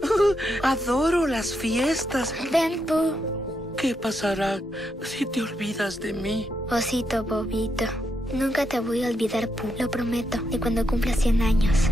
Adoro las fiestas. Ven, Pooh. ¿Qué pasará si te olvidas de mí? Osito bobito. Nunca te voy a olvidar, Pooh. Lo prometo. Y cuando cumpla 100 años.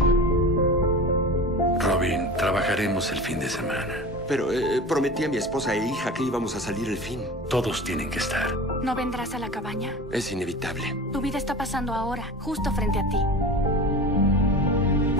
Robin, trabajaremos el fin de semana. Pero eh, prometí a mi esposa e hija que íbamos a salir el fin. Todos tienen que estar. ¿No vendrás a la cabaña? Es inevitable. Tu vida está pasando ahora, justo frente a ti.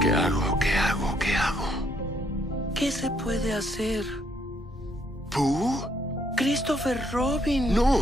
¿Qué hago? ¿Qué hago? ¿Qué hago? ¿Qué se puede hacer? ¿Pooh? Christopher Robin. No.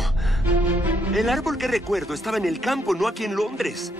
El árbol que recuerdo estaba en el campo, no aquí en Londres.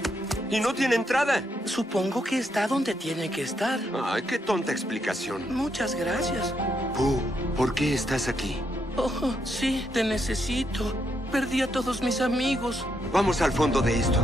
Y no tiene entrada. Supongo que está donde tiene que estar. Ay, qué tonta explicación. Muchas gracias. Pooh, ¿por qué estás aquí? Oh, sí, te necesito. Perdí a todos mis amigos. Vamos al fondo de esto.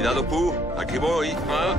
Cuidado, Pooh. Aquí voy. Ah,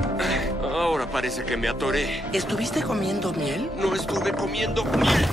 ahora parece que me atoré. ¿Estuviste comiendo miel? No estuve comiendo miel.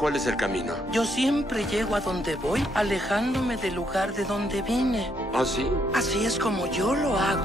¿Cuál es el camino? Yo siempre llego a donde voy, alejándome del lugar de donde vine. ¿Ah, sí? Así es como yo lo hago.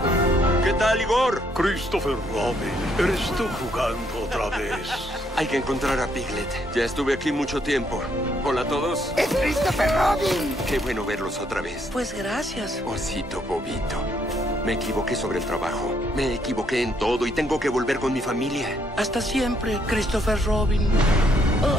¿Qué tal, Igor? Christopher Robin, ¿eres tú jugando otra vez? Hay que encontrar a Piglet. Ya estuve aquí mucho tiempo. Hola a todos. ¡Es Christopher Robin! Qué bueno verlos otra vez. Pues gracias. Osito bobito. Me equivoqué sobre el trabajo. Me equivoqué en todo y tengo que volver con mi familia. Hasta siempre, Christopher Robin.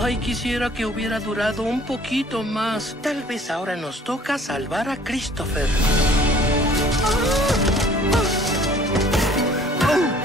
Ay, quisiera que hubiera durado un poquito más. Tal vez ahora nos toca salvar a Christopher.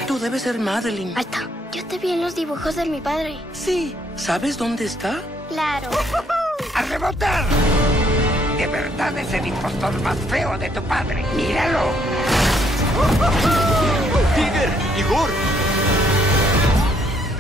Tú debes ser Madeline. Alto. Yo te vi en los dibujos de mi padre. Sí. ¿Sabes dónde está? Claro. ¡A rebotar! De verdad es el impostor más feo de tu padre. ¡Míralo!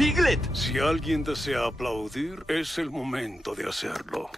¡Piglet! Si alguien desea aplaudir, es el momento de hacerlo.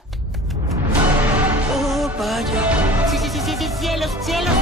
Oh, vaya. Sí, sí, sí, sí, sí, cielos, cielos.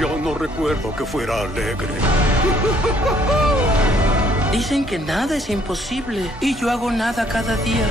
Yo no recuerdo que fuera alegre. Dicen que nada es imposible y yo hago nada cada día.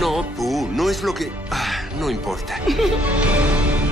No, Pooh, no es lo que... Ah, no importa.